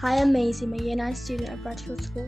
Hi, I'm Maizie, I'm a Year 9 student at Bradfield School.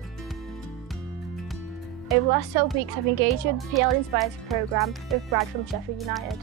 Over the last 12 weeks I've engaged with the PL Inspires programme with Brad from Sheffield United.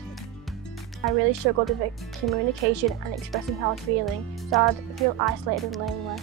I really struggled with communication and expressing how I was feeling, so I'd feel isolated and lonely.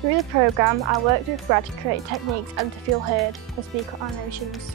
Through the programme, I worked with Brad to create techniques and to feel heard and speak on emotions.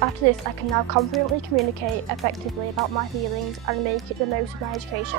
After this, I can now confidently communicate effectively about my feelings and make the most of my education.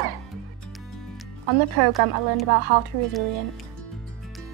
On the programme, I learned about how to be resilient.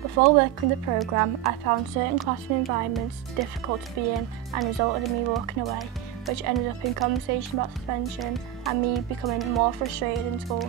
Before working the programme, I found certain classroom environments difficult to be in and resulted in me walking away, which ended up in conversation about suspension and me becoming more frustrated in school.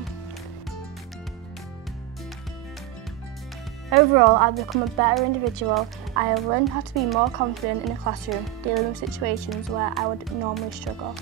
Overall, I've become a better individual. I have learned how to be more confident in the classroom, dealing with situations where I would normally struggle.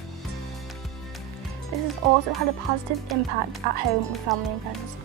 This has also had a positive impact at home with family and friends.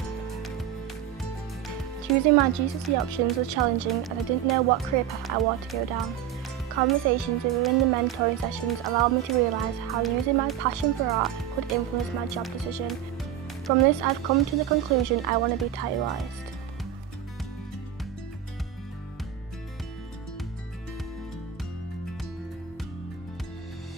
Choosing my GCSE options was challenging as I didn't know what career path I wanted to go down. Conversations within the mentoring sessions allowed me to realise how using my passion for art could influence my job decision. From this I've come to the conclusion I want to be tattooist.